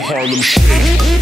Harlem Shake.